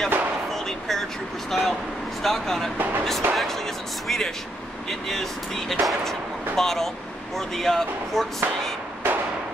have a folding paratrooper style stock on it. This one actually isn't Swedish. It is the Egyptian model or the uh, Port Said.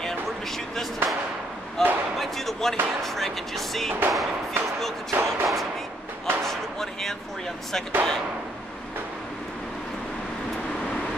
And we're going to shoot this tonight. Uh, I might do the one-hand trick and just see if it feels real controllable to me. I'll shoot it one hand for you on the second day.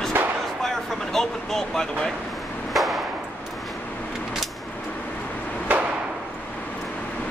This one does fire from an open bolt, by the way.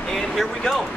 And here we go.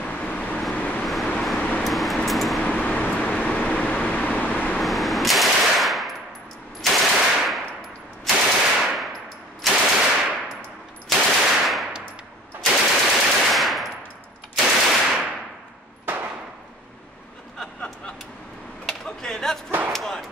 okay, that's pretty fun.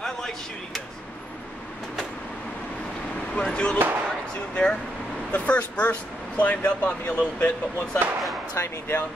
I like shooting this. Want to do a little target zoom there? The first burst climbed up on me a little bit, but once I got the timing down,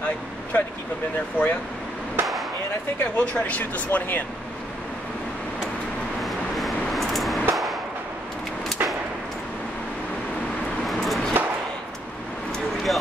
I tried to keep them in there for you. And I think I will try to shoot this one hand. Okay, here we go.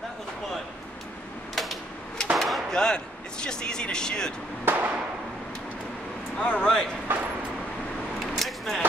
That was fun. Not gun. It's just easy to shoot. All right. Next man.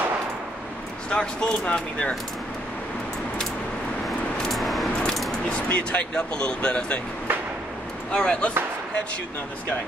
Stock's folding on me there. Needs to be tightened up a little bit, I think. All right, let's do some head shooting on this guy.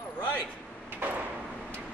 All right.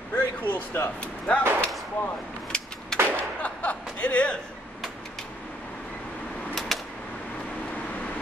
Very cool stuff. That was fun. It is.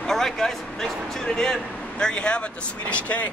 All right, guys. Thanks for tuning in. There you have it, the Swedish K.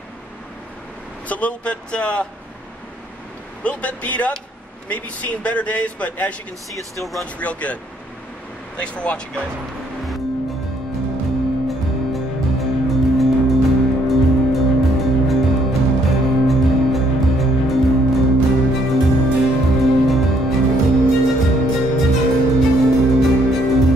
It's a little bit, uh, little bit beat up. Maybe seen better days, but as you can see, it still runs real good. Thanks for watching, guys.